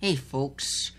Hey folks,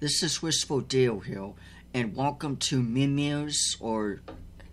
this is Wistful Deer here, and welcome to Mimirs, or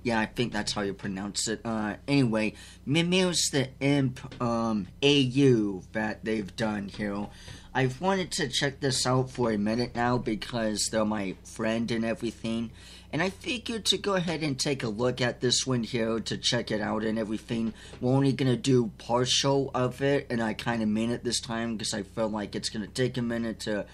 yeah, I think that's how you pronounce it. Uh, anyway, Mimirs the Imp um, AU that they've done here. I've wanted to check this out for a minute now because they're my friend and everything, and I figured to go ahead and take a look at this one here to check it out and everything. We're only gonna do partial of it, and I kind of mean it this time because I feel like it's gonna take a minute to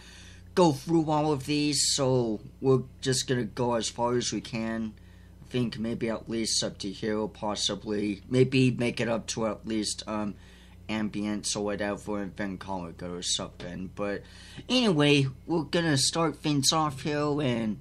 go through all of these, so we're just gonna go as far as we can. I think maybe at least up to here, possibly. Maybe make it up to at least um, ambience or whatever, and then call it good or something. But anyway, we're gonna start things off here and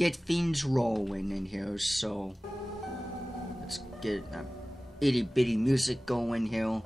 get things rolling in here. So let's get that itty bitty music going here.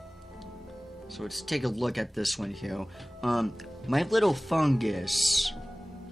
So let's take a look at this one here. Um, my little fungus.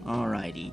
Alrighty.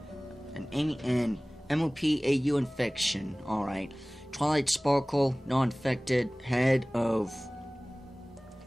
An an MLP AU infection. Alright. Twilight Sparkle, non-infected, head of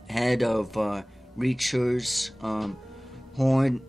head of uh, Reachers, um, horn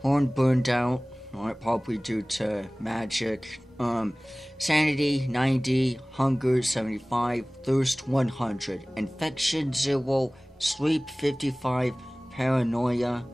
horn burned out. Alright, probably due to magic. Um, sanity 90, hunger 75, thirst 100, infection 0, sleep 55, paranoia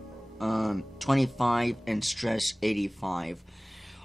um, 25, and stress 85.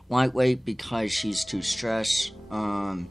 Lightweight because she's too stressed. Um,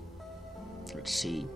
let's see.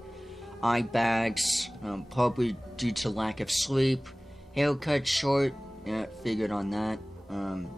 Eye bags, um, probably due to lack of sleep. Haircut short, yeah, figured on that. Um,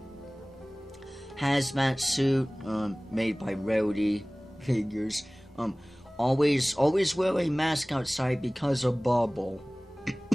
hazmat suit, um, made by Rarity figures. Um, always, always wear a mask outside because of bubble.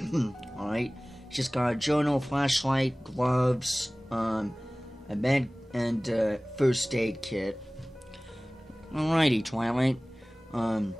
Alright? She's got a journal, flashlight, gloves, um, a med, and uh, first aid kit. Alrighty, Twilight. Um,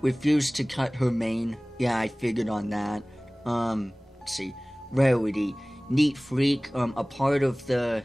refused to cut her mane. Yeah, I figured on that. Um, see. Rarity, neat freak, um, a part of the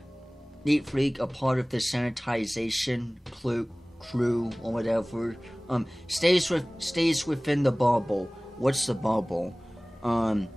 neat freak, a part of the sanitization crew, crew or whatever. Um, stays with stays within the bubble. What's the bubble? Um,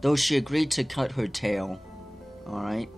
though she agreed to cut her tail. Alright.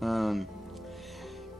Um,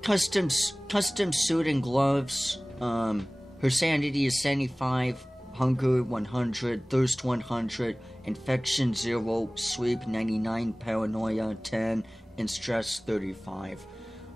custom, custom suit and gloves. Um, her sanity is 75, hunger 100, thirst 100, infection 0, sleep 99, paranoia 10, and stress 35.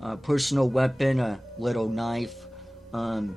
Uh, personal weapon, a little knife. Um,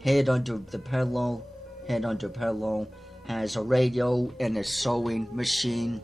head under the pillow, head under pillow has a radio and a sewing machine.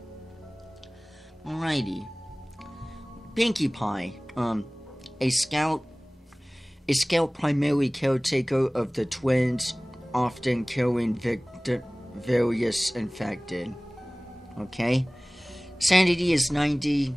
Alrighty. Pinkie Pie, um, a scout, a scout primary caretaker of the twins, often killing victim, various infected. Okay? Sanity is 90,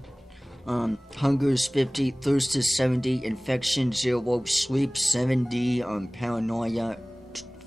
um, hunger is 50, thirst is 70, infection 0, sleep 70, um, paranoia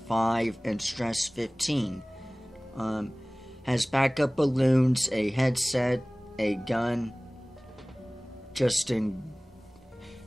5, and stress 15. Um, has backup balloons, a headset, a gun. Just in,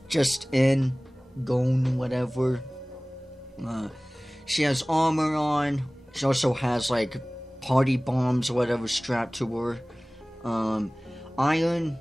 just in, gone, whatever. Uh, she has armor on. She also has like party bombs or whatever strapped to her. Um, iron,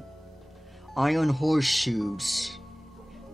iron horseshoes.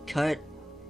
Cut,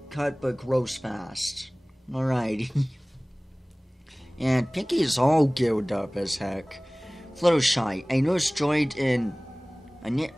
cut, but grows fast. Alrighty. and Pinky is all geared up as heck. Fluttershy, a nurse joined in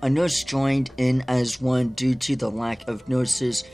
a nurse joined in as one due to the lack of nurses.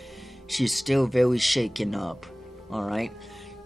She's still very shaken up. Alright.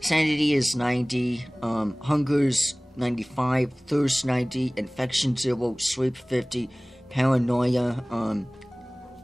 Sanity is 90, um, hunger's 95, thirst 90, infection 0, sleep 50, paranoia um,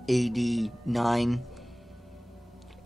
89.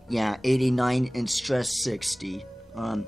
Yeah, 89, and stress 60. Um,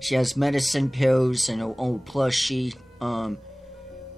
she has medicine pills and her own plushie. Um,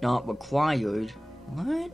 not required. What?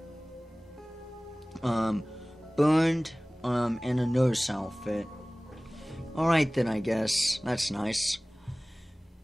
Um, burned. Um, in a nurse outfit. Alright then, I guess. That's nice.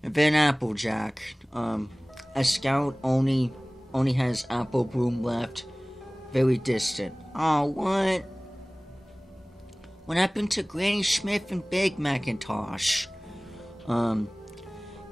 And then Applejack. Um, a scout only only has apple bloom left. Very distant. Oh, what? What happened to Granny Smith and Big Macintosh? Um,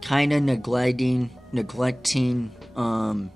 kind of neglecting neglecting um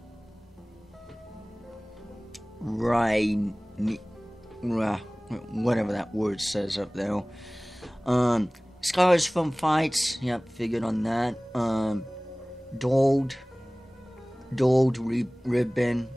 right, whatever that word says up there. Um, scars from fights. Yep, figured on that. Um, dulled, dulled re- ribbon.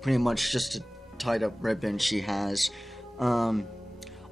Pretty much just a tied up ribbon she has. Um,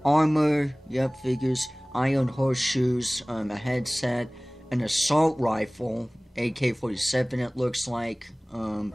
armor. Yep, figures. Iron horseshoes. Um, a headset. An assault rifle. AK 47, it looks like. Um,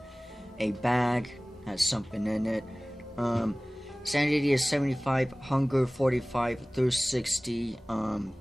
a bag. Has something in it. Um, sanity is 75. Hunger 45. Thirst 60. Um,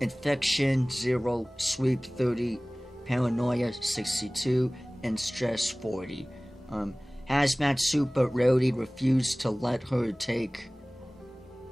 infection 0. Sleep 30 Paranoia 62, and Stress 40. Um, hazmat suit, but Rarity refused to let her take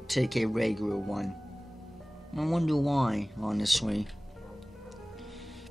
take a regular one. I wonder why, honestly.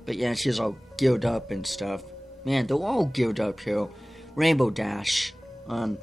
But yeah, she's all geared up and stuff. Man, they're all geared up here. Rainbow Dash. Um,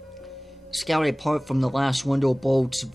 scout apart from the last window bolts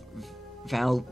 val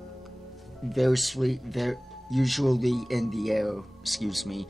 variously, ver- usually in the air. Excuse me.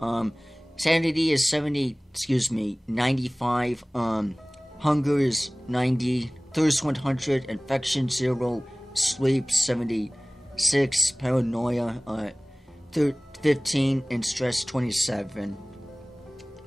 Um, sanity is 70, excuse me, 95. Um, hunger is 90. Thirst 100. Infection 0. Sleep 76. Paranoia uh, 15. And stress 27.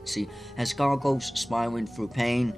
See, has goggles, smiling through pain.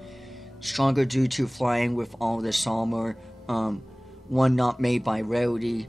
Stronger due to flying with all this armor. Um, one not made by Rarity.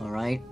Alright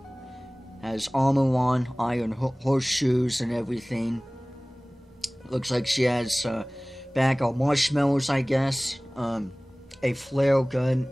has armor on, iron ho- horseshoes, and everything. Looks like she has a bag of marshmallows, I guess. Um, a flare gun,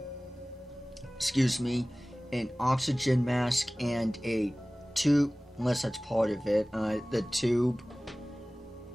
excuse me, an oxygen mask, and a tube, unless that's part of it, uh, the tube,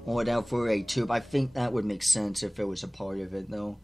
or whatever, a tube. I think that would make sense if it was a part of it, though,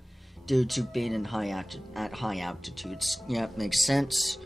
due to being in high at high altitudes. Yeah, makes sense.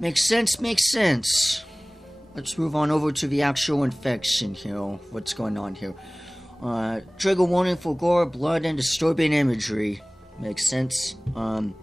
Makes sense, makes sense. Let's move on over to the actual infection here. What's going on here? Uh, trigger warning for gore, blood, and disturbing imagery. Makes sense. Um,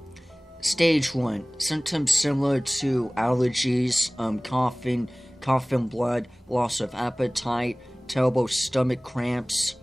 stage 1. Symptoms similar to allergies, um, coughing, coughing blood, loss of appetite, terrible stomach cramps.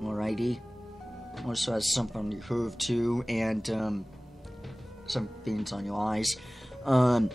Alrighty. Also has something on your hoof too, and um, some things on your eyes. Um,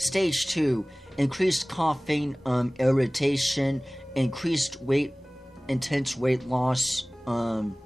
Stage 2 increased coughing, um, irritation, increased weight, intense weight loss, um,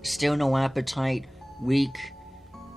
still no appetite, weak,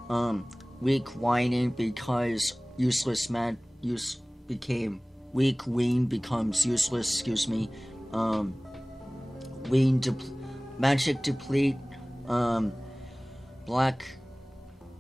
um, weak whining because useless man use became weak wean becomes useless. Excuse me. Um, wean depl- magic deplete. Um, black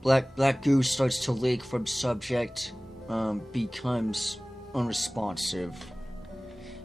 black black goo starts to leak from subject um, becomes unresponsive.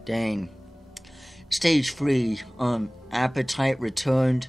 Dang. Stage 3, um, appetite returned.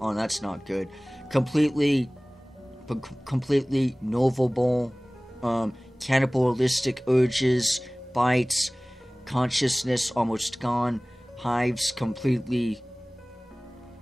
Oh, that's not good. Completely, completely novable, um, cannibalistic urges, bites, consciousness almost gone, hives completely,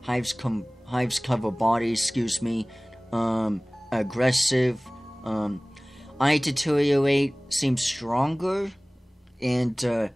hives com, hives cover body, excuse me, um, aggressive, um, I deteriorate seems stronger, and uh,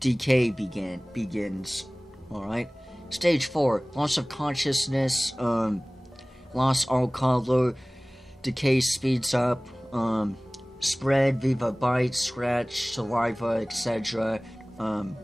decay begin begins. All right. Stage four: loss of consciousness, um, loss all color, decay speeds up, um, spread, viva bite, scratch, saliva, etc. Um,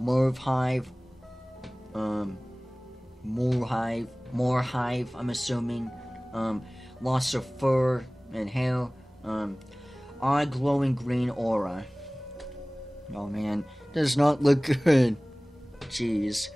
Merv hive, um, more hive, more hive. I'm assuming. Um, loss of fur, hair, um, odd glowing green aura. Oh man, does not look good. Jeez.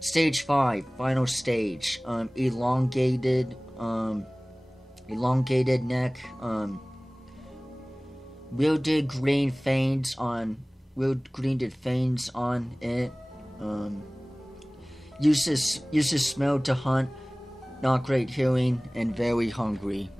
Stage 5, final stage. Um, elongated, um, elongated neck, um, wielded green fangs on, wielded green fangs on it, um, uses, uses smell to hunt, not great hearing, and very hungry.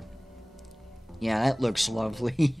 Yeah, that looks lovely.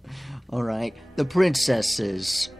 All right. The princesses.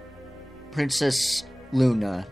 Princess Luna.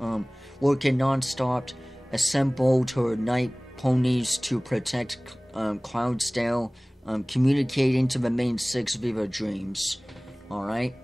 Um, working nonstop, assembled her night ponies to protect um, Cloudsdale, um, communicating to the main six Viva Dreams. All right.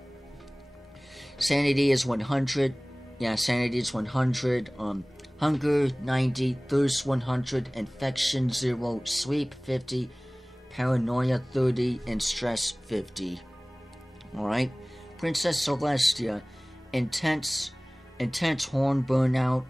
Sanity is 100. Yeah, sanity is 100. Um, hunger 90, thirst 100, infection 0, sleep 50, paranoia 30, and stress 50. Alright? Princess Celestia, intense intense horn burnout,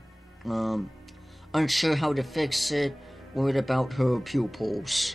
um, unsure how to fix it, worried about her pupils.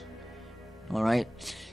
Alright?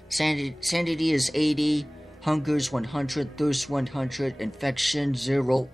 Sanity, sanity is 80, hunger's 100, thirst 100, infection 0,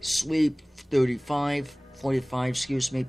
sleep 35, 45, excuse me,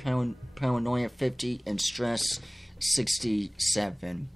paranoia 50, and stress 67.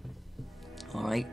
Alright?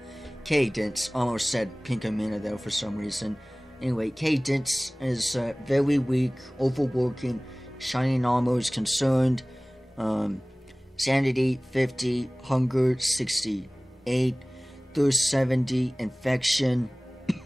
Cadance, almost said Pinkamena though for some reason. Anyway, Cadance is uh, very weak, overworking, shining armor is concerned. Um, sanity 50, hunger 68, thirst 70, infection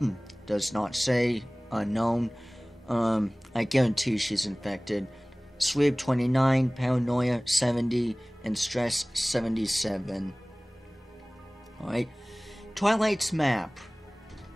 does not say, unknown. Um, I guarantee she's infected. Sleep 29, paranoia 70, and stress 77. Alright. Twilight's map.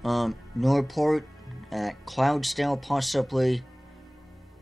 Um, Norport at Cloudsdale, possibly.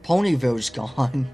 Ponyville's gone.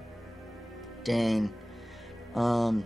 Dang. Um,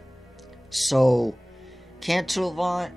so, Canterlot.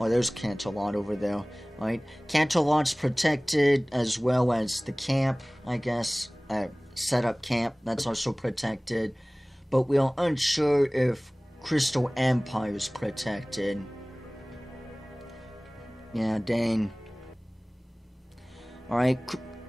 Oh, there's Canterlot over there, right? Canterlot's protected as well as the camp, I guess. Uh, set up camp, that's also protected. But we are unsure if Crystal Empire is protected. Yeah, dang. Alright,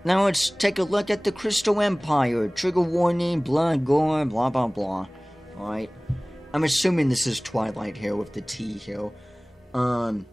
now let's take a look at the Crystal Empire. Trigger warning, blood, gore, blah blah blah. Alright. I'm assuming this is Twilight here with the T here. Um,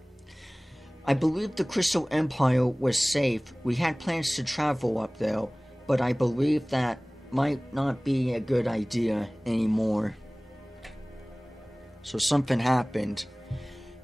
I believe the Crystal Empire was safe. We had plans to travel up there, but I believe that might not be a good idea anymore. So something happened.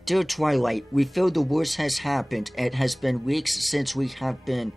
Dear Twilight, we feel the worst has happened. It has been weeks since we have been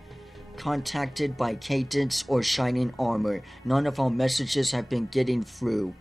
contacted by Cadance or Shining Armor. None of our messages have been getting through.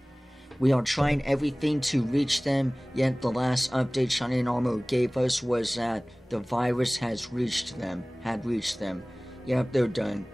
We are trying everything to reach them, yet the last update Shining Armor gave us was that the virus has reached them. Had reached them. Yep, they're done.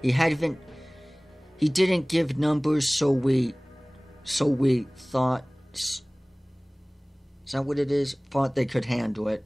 He hadn't. He didn't give numbers, so we, so we thought is that what it is? Thought they could handle it.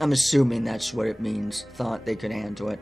I'm assuming that's what it means. Thought they could handle it.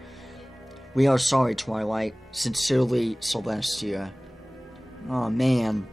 We are sorry, Twilight. Sincerely, Celestia. Oh man.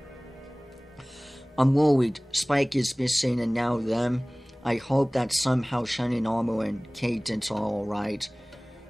I'm worried. Spike is missing and now them. I hope that somehow Shining Armor and Cadance are alright.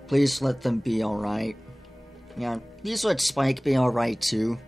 Please let them be alright. Yeah, please let Spike be alright too.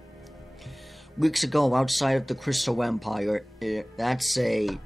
Weeks ago, outside of the Crystal Empire, it, that's a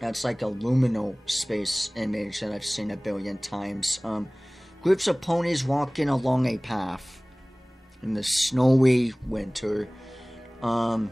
that's like a liminal space image that I've seen a billion times. Um, groups of ponies walking along a path in the snowy winter. Um,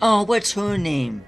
oh, what's her name?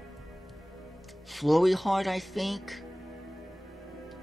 Flurry Heart, I think.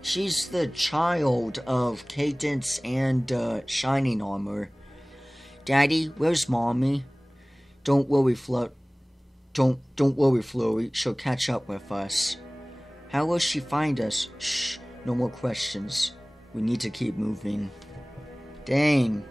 She's the child of Cadance and uh, Shining Armor. Daddy, where's mommy? Don't worry, Flo. Don't don't worry, Flurry. She'll catch up with us. How will she find us? Shh, no more questions. We need to keep moving. Dang.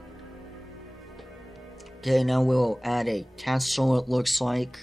Okay, now we'll add a castle, it looks like.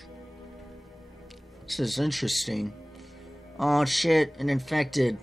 This is interesting. Oh shit, an infected.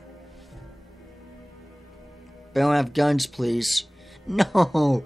Better have guns, please. No!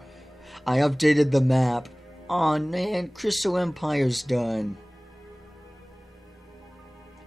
I updated the map. oh, man, Crystal Empire's done.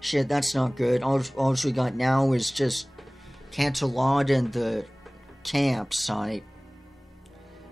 Shit, that's not good. All, all we got now is just Canterlot and the campsite.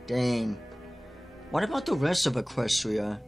Dang. What about the rest of Equestria?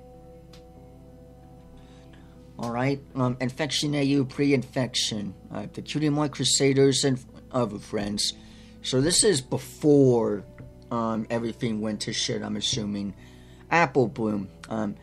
Alright, um, Infection AU pre-infection. The Cutie Mark Crusaders and other friends. So this is before um, everything went to shit, I'm assuming. Apple Bloom. Um,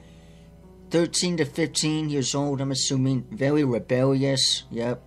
13 to 15 years old, I'm assuming. Very rebellious, yep.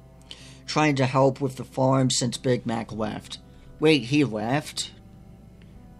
Trying to help with the farm since Big Mac left. Wait, he left?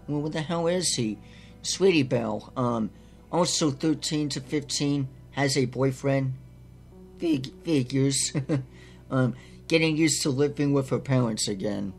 Well, what the hell is he? Sweetie Belle, um, also 13 to 15, has a boyfriend. Fig- figures. um, getting used to living with her parents again.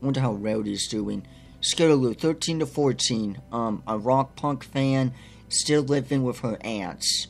Wonder how Rarity's doing. Scootaloo, 13 to 14, um, a rock punk fan still living with her aunts.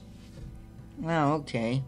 Wow, okay.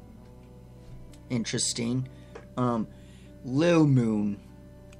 Interesting. Um, Lil Moon,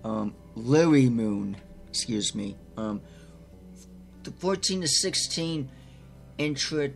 um, Lily Moon, excuse me. Um, the 14 to 16 intro,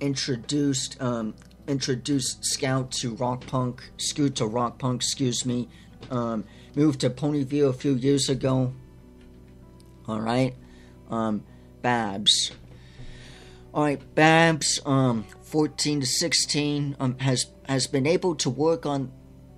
introduced um, introduced Scout to rock punk, Scoot to rock punk, excuse me. Um, moved to Ponyville a few years ago. All right, um, Babs. All right, Babs. Um, 14 to 16 um, has has been able to work on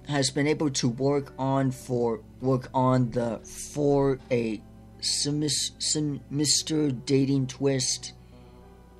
has been able to work on for work on the for a semester dating twist,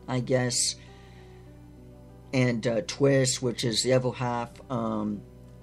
I guess, and uh, twist, which is the other half, um,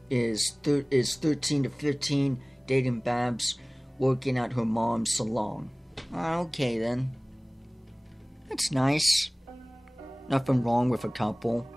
is thir- is 13 to 15 dating Babs, working at her mom's salon. Okay then, that's nice. Nothing wrong with a couple.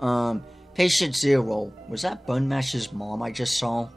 Um, patient zero. Was that Button Mash's mom I just saw?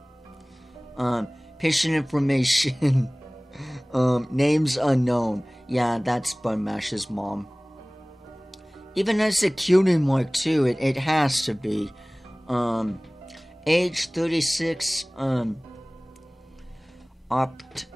Um, patient information. um, names unknown. Yeah, that's Button Mash's mom. Even as a cutie mark too, it, it has to be. Um, age 36, um, opt,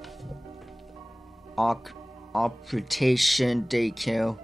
oc, operation daycare.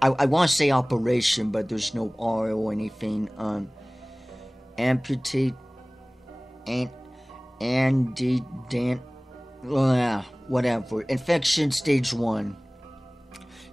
I, I want to say operation, but there's no R or anything. Um, amputate, and Andy Dan, uh, whatever. Infection stage one.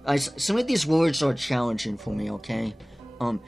I, some of these words are challenging for me. Okay, um,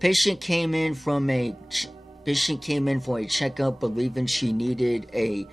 patient came in from a patient came in for a checkup, believing she needed a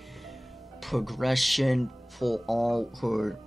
progression for all her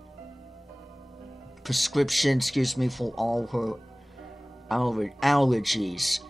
prescription, excuse me, for all her aller- allergies.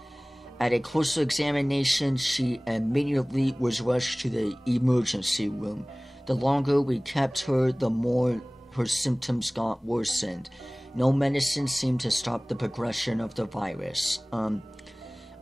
At a closer examination, she immediately was rushed to the emergency room. The longer we kept her, the more her symptoms got worsened. No medicine seemed to stop the progression of the virus. Um,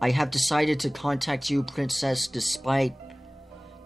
I have decided to contact you, Princess, despite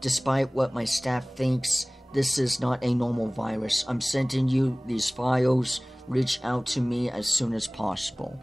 despite what my staff thinks. This is not a normal virus. I'm sending you these files reach out to me as soon as possible.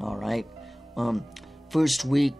All right. Um, first week,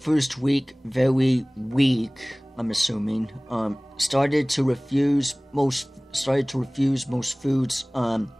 first week, very weak. I'm assuming. Um, started to refuse most. Started to refuse most foods. Um,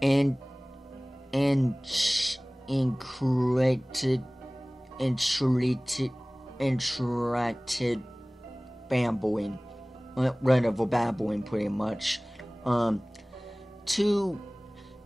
and and incorrected, interacted, interacted, bambooing rid of a babbling pretty much. Um, two,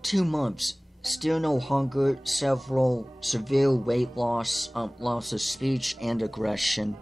two months, still no hunger, several severe weight loss, um, loss of speech and aggression.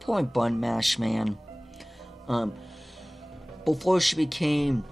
Poor Button Mash man. Um, before she became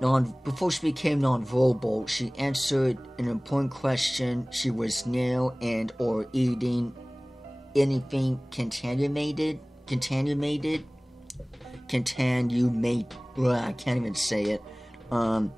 non before she became non-verbal, she answered an important question. She was near and or eating anything contaminated, contaminated contaminate. I can't even say it. Um,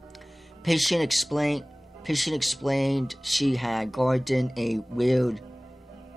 patient explained. Patient explained she had garden a weird.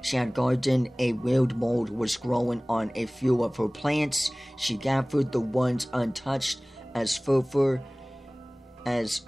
She had garden a weird mold was growing on a few of her plants. She gathered the ones untouched as further as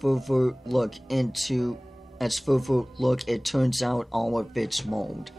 further look into as further look it turns out all of it's mold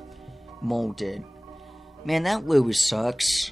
molded. Man, that really sucks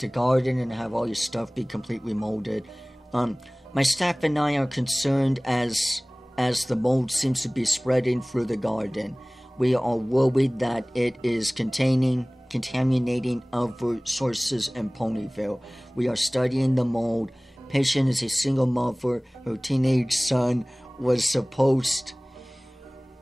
to garden and have all your stuff be completely molded. Um, my staff and I are concerned as as the mold seems to be spreading through the garden. We are worried that it is containing contaminating other sources in Ponyville. We are studying the mold. Patient is a single mother. Her teenage son was supposed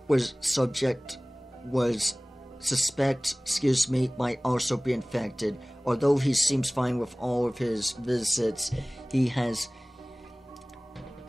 was subject was suspect excuse me might also be infected although he seems fine with all of his visits, he has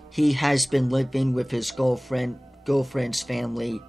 he has been living with his girlfriend girlfriend's family.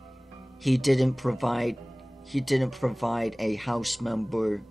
He didn't provide he didn't provide a house member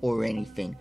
or anything.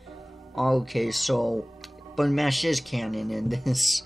Okay, so but Mash is canon in this.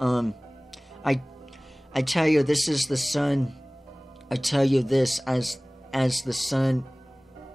Um I I tell you this is the son I tell you this as as the son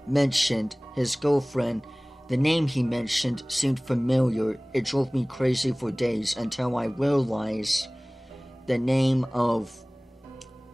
mentioned his girlfriend The name he mentioned seemed familiar. It drove me crazy for days until I realized the name of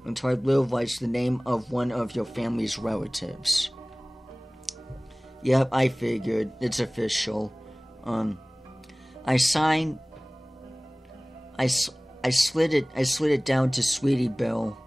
until I realized the name of one of your family's relatives. Yep, I figured. It's official. Um, I signed. I, I slid it. I slid it down to Sweetie Belle,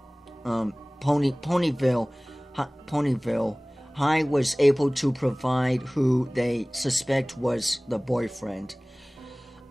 um, Pony Ponyville, Ponyville. High was able to provide who they suspect was the boyfriend.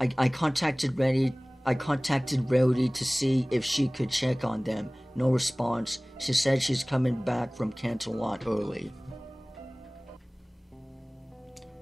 I, I contacted Reddy. I contacted Rarity to see if she could check on them. No response. She said she's coming back from Canterlot early.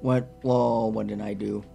What? Whoa, what did I do?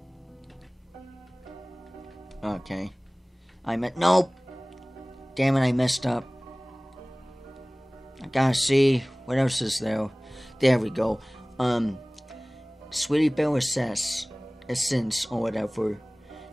Okay. I meant. Nope! Damn it, I messed up. I gotta see. What else is there? There we go. Um. Sweetie Belle Assess. Essence, or whatever.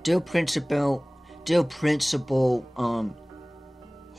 Dear Principal. Dear Principal, um.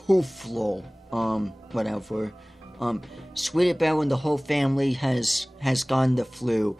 Hooflo. Um, whatever. Um, Sweetie Belle and the whole family has has gotten the flu.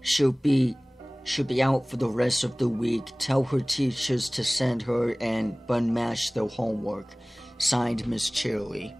She'll be she'll be out for the rest of the week. Tell her teachers to send her and Button Mash their homework. Signed, Miss Cheerilee.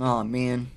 oh, man,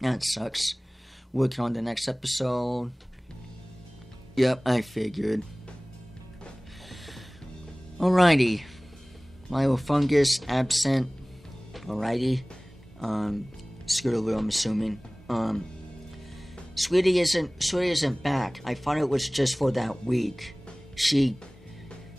that sucks. Working on the next episode. Yep, I figured. Alrighty. Myofungus absent. Alrighty. Um, Scootaloo, I'm assuming. Um, Sweetie isn't Sweetie isn't back. I thought it was just for that week. She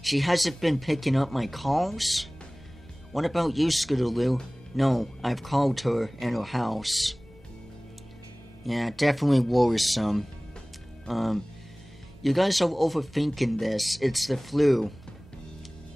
she hasn't been picking up my calls. What about you, Scootaloo? No, I've called her in her house. Yeah, definitely worrisome. Um, you guys are overthinking this. It's the flu.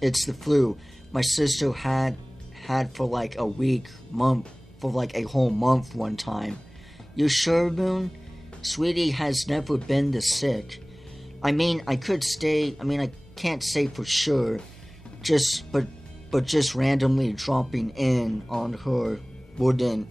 It's the flu. My sister had had for like a week, month, for like a whole month one time. You sure, Moon? Sweetie has never been this sick. I mean, I could stay. I mean, I can't say for sure. Just, but, but just randomly dropping in on her wouldn't,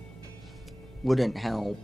wouldn't help.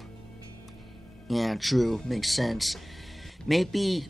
Yeah, true. Makes sense. Maybe,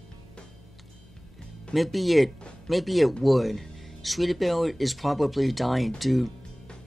maybe it, maybe it would. Sweetie Belle is probably dying to,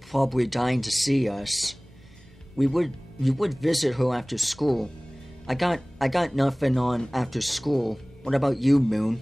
probably dying to see us. We would, You would visit her after school I got I got nothing on after school. What about you, Moon?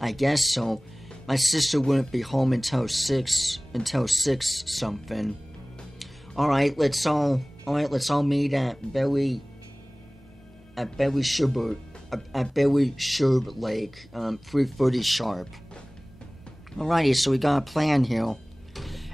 I guess so. My sister wouldn't be home until six until six something. Alright, let's all alright, let's all meet at Berry at Berry Sherbert at Berry Sherb Lake, um, 3.30 sharp. Alrighty, so we got a plan here.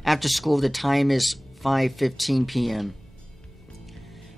After school, the time is 5.15 p.m.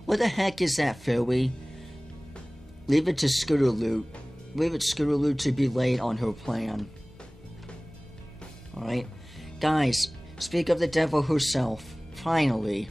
What the heck is that, Philly? Leave it to Scootaloo. Leave it Scootaloo to be late on her plan. Alright? Guys, speak of the devil herself. Finally.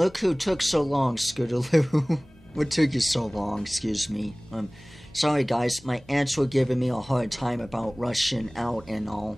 Look who took so long, Scootaloo. what took you so long? Excuse me. Um, sorry guys, my aunts were giving me a hard time about rushing out and all.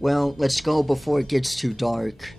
Well, let's go before it gets too dark.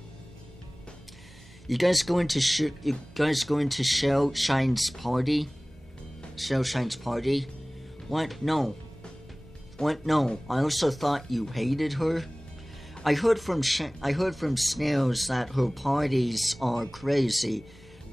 You guys going to shoot? You guys going to Shell Shine's party? Shell Shine's party? What? No. What? No. I also thought you hated her. I heard from Sh- I heard from Snails that her parties are crazy.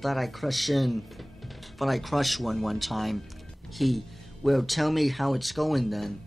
That I crush in, but I crushed one one time. He will tell me how it's going then.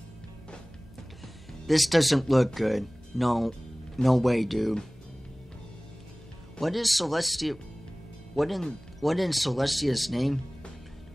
This doesn't look good. No, no way, dude. What is Celestia? What in what in Celestia's name?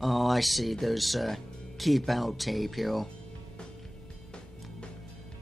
Oh, I see. There's a keep out tape here.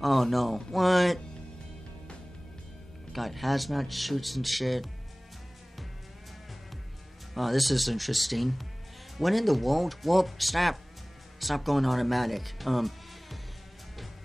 Oh no! What? Got hazmat shoots and shit. Oh, this is interesting. What in the world? Whoop! snap. Stop going automatic. Um.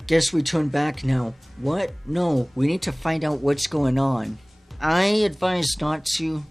Guess we turn back now. What? No, we need to find out what's going on. I advise not to.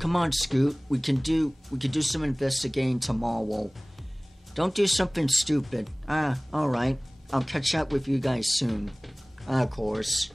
Come on, Scoot. We can do we can do some investigating tomorrow. Don't do something stupid. Ah, all right. I'll catch up with you guys soon. Of course.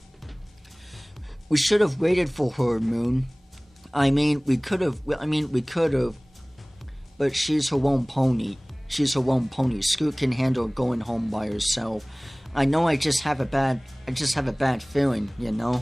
We should have waited for her, Moon. I mean, we could have. I mean, we could have. but she's her own pony. She's her own pony. Scoot can handle going home by herself. I know I just have a bad I just have a bad feeling, you know.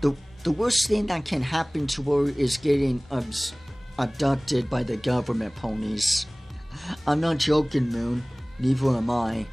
The the worst thing that can happen to her is getting abs- abducted by the government ponies. I'm not joking, Moon. Neither am I.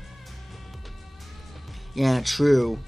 Yeah, true.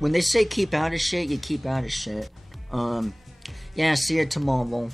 When they say keep out of shit, you keep out of shit. Um, yeah, see you tomorrow.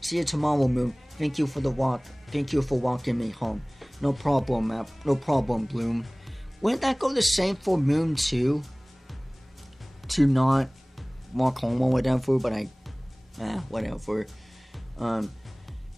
See you tomorrow, Moon. Thank you for the walk. Thank you for walking me home. No problem, Map. No problem, Bloom. Wouldn't that go the same for Moon too? To not walk home or whatever, but I, eh, whatever. Um,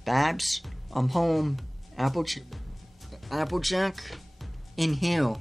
Babs, I'm home. Applejack, Applejack, in here.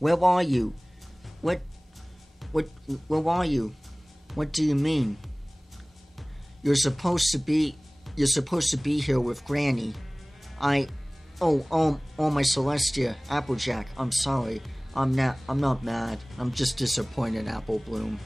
Where are you? What, what, where are you? What do you mean? You're supposed to be, you're supposed to be here with Granny. I, oh, oh, oh, my Celestia, Applejack. I'm sorry. I'm not, I'm not mad. I'm just disappointed, Apple Bloom.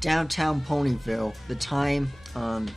Downtown Ponyville. The time, um,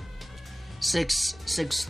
Six. Six.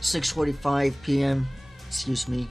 six, forty-five p.m. Excuse me.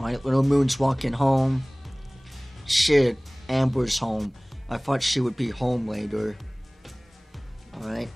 My little Moon's walking home. Shit, Amber's home. I thought she would be home later. Alright.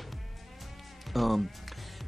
Um,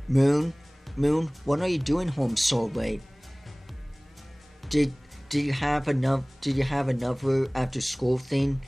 Moon, Moon, what are you doing home so late? Did did you have enough? Did you have another after school thing?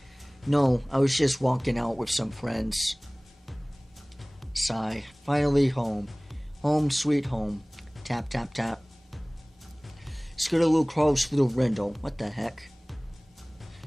No, I was just walking out with some friends. Sigh. Finally home. Home sweet home. Tap tap tap. Scootaloo crawls through the window. What the heck?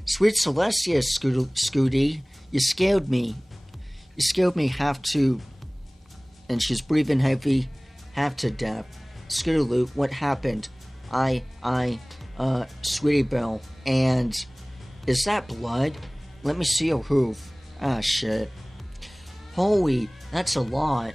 Sweet Celestia, Scoot- Scooty, you scared me. You scared me half to. And she's breathing heavy, half to death. Scootaloo, what happened? I, I, uh, Sweetie Belle, and. Is that blood? Let me see your hoof. Ah, shit. Holy, that's a lot.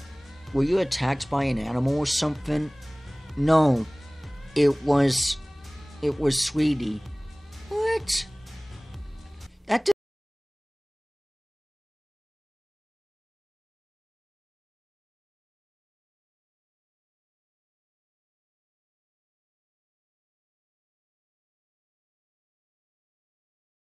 Were you attacked by an animal or something? No, it was. It was Sweetie. What?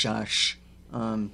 Shush. Um.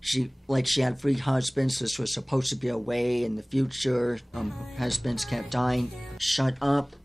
She like she had three husbands. This was supposed to be a way in the future. Um, husbands kept dying. Shut up.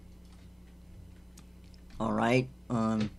All right. Um.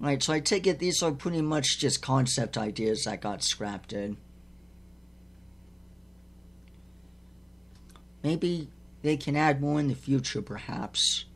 Right, so I take it these are pretty much just concept ideas that got scrapped in. Maybe they can add more in the future, perhaps.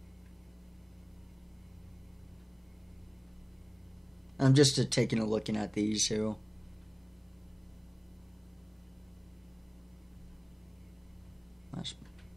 I'm just uh, taking a looking at these here.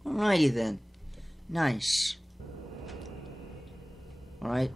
Alrighty then. Nice. Alright.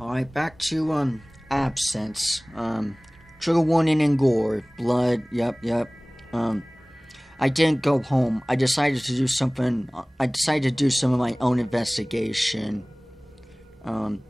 Alright, back to um absence. Um trigger warning and gore. Blood, yep, yep. Um I didn't go home. I decided to do something I decided to do some of my own investigation. Um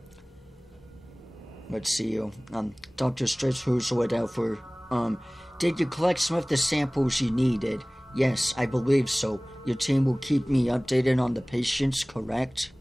let's see you. um Dr. Stretch who's or whatever. Um did you collect some of the samples you needed? Yes, I believe so. Your team will keep me updated on the patients, correct?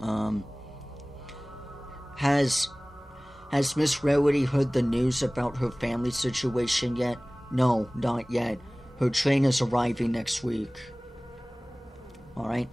Um has has Miss Rarity heard the news about her family situation yet? No, not yet. Her train is arriving next week. Alright.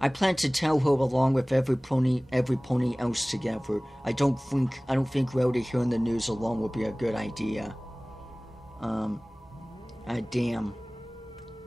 I plan to tell her along with every pony every pony else together. I don't think I don't think Rarity hearing the news alone would be a good idea. Um I damn.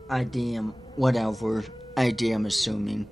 I damn. Whatever. I damn assuming.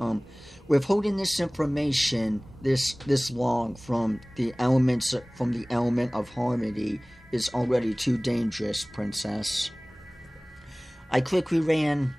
Um, withholding this information, this this long from the elements from the element of harmony is already too dangerous, princess. I quickly ran.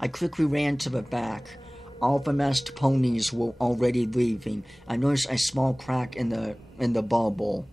I quickly ran to the back. All the masked ponies were already leaving. I noticed a small crack in the in the bubble.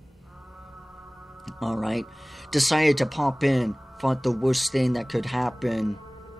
All right, decided to pop in thought the worst thing that could happen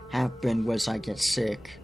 happen was I get sick.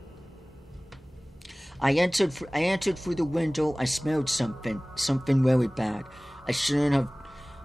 I entered. I entered through the window. I smelled something. Something really bad. I shouldn't have.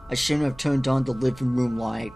I shouldn't have turned on the living room light.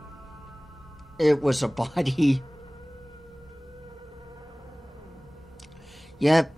It was a body. Yep.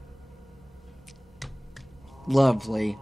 Lovely.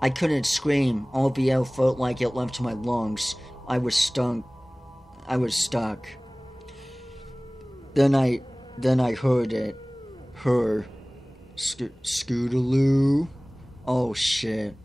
I couldn't scream. All the air felt like it left my lungs. I was stunk. I was stuck. Then I, then I heard it. Her. Sco- Scootaloo. Oh shit.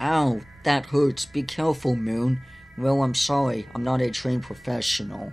Ow, that hurts. Be careful, Moon. Well, I'm sorry. I'm not a trained professional.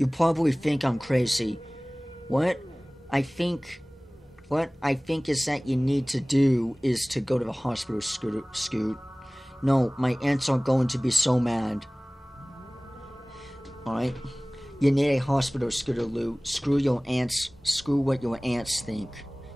You probably think I'm crazy. What I think what I think is that you need to do is to go to the hospital, Scoot. Scoot. No, my aunts are going to be so mad. Alright? You need a hospital, Scootaloo. Screw your aunts. Screw what your aunts think.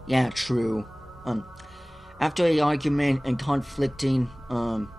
Yeah, true. Um, after a argument and conflicting, um,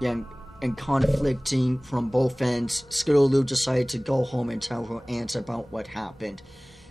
yeah, and conflicting from both ends, Scootaloo decided to go home and tell her aunt about what happened.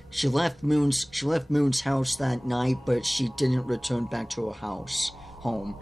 She left Moon's she left Moon's house that night, but she didn't return back to her house, home,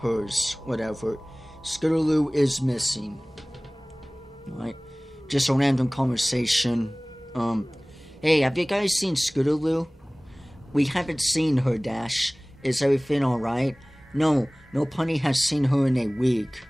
hers, whatever. Scootaloo is missing. Right? Just a random conversation. Um, hey, have you guys seen Scootaloo? We haven't seen her, Dash. Is everything alright? No, no punny has seen her in a week.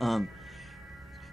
Um,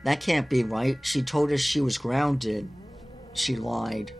that can't be right. She told us she was grounded. She lied.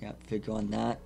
Yeah, figure on that.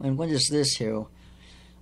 And what is this here?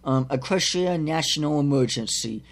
Um, Equestria National Emergency.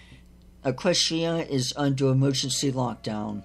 Equestria is under emergency lockdown.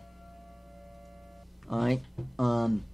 Alright. Um,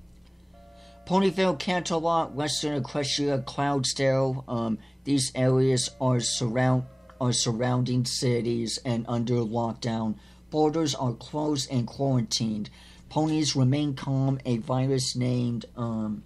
Ponyville, Canterlot, Western Equestria, Cloudsdale. Um, these areas are surround are surrounding cities and under lockdown. Borders are closed and quarantined. Ponies remain calm. A virus named um,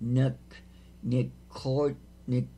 Nic- Nicor- Nic-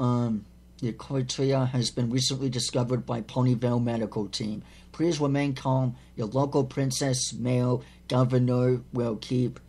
um, has been recently discovered by Ponyville medical team. Please remain calm. Your local princess, mayor, governor will keep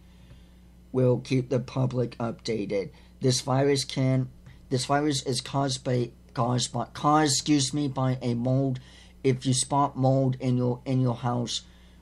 will keep the public updated. This virus can this virus is caused by caused by caused excuse me by a mold. If you spot mold in your in your house,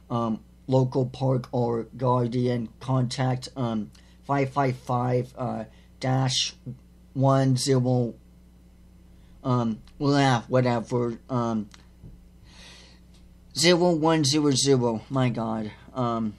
um, local park or guardian contact um five five five uh dash one zero um yeah whatever um zero one zero zero my god um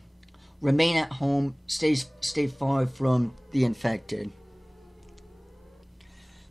remain at home stay stay far from the infected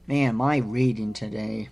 Man, my reading today.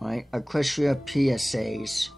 Right, Equestria PSAs.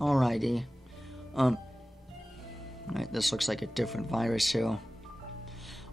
Alrighty. Um. Right, this looks like a different virus here.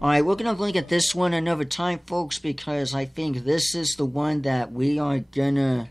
Alright, we're gonna look at this one another time, folks, because I think this is the one that we are gonna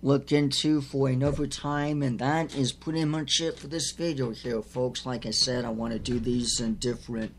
look into for another time, and that is pretty much it for this video here, folks. Like I said, I want to do these in different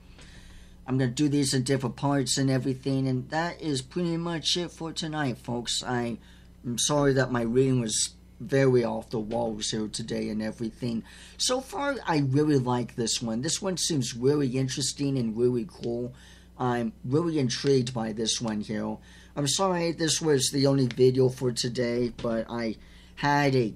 I'm going to do these in different parts and everything. And that is pretty much it for tonight, folks. I, I'm sorry that my reading was very off the walls here today and everything. So far, I really like this one. This one seems really interesting and really cool. I'm really intrigued by this one here. I'm sorry this was the only video for today, but I had a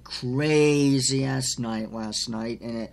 crazy ass night last night and it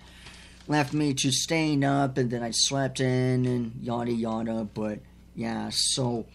left me to staying up and then I slept in and yada yada. But yeah, so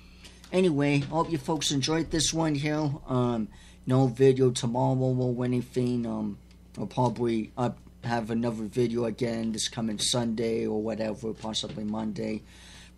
anyway, hope you folks enjoyed this one here. Um, no video tomorrow or anything. Um, I'll probably up have another video again this coming Sunday or whatever, possibly Monday.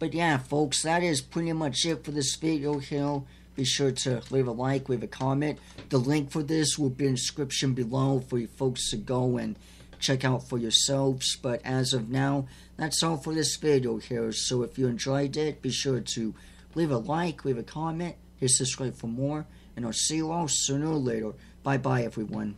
But yeah, folks, that is pretty much it for this video here. Be sure to leave a like, leave a comment. The link for this will be in the description below for you folks to go and check out for yourselves. But as of now, that's all for this video here. So if you enjoyed it, be sure to leave a like, leave a comment, hit subscribe for more, and I'll see you all sooner or later. Bye bye, everyone.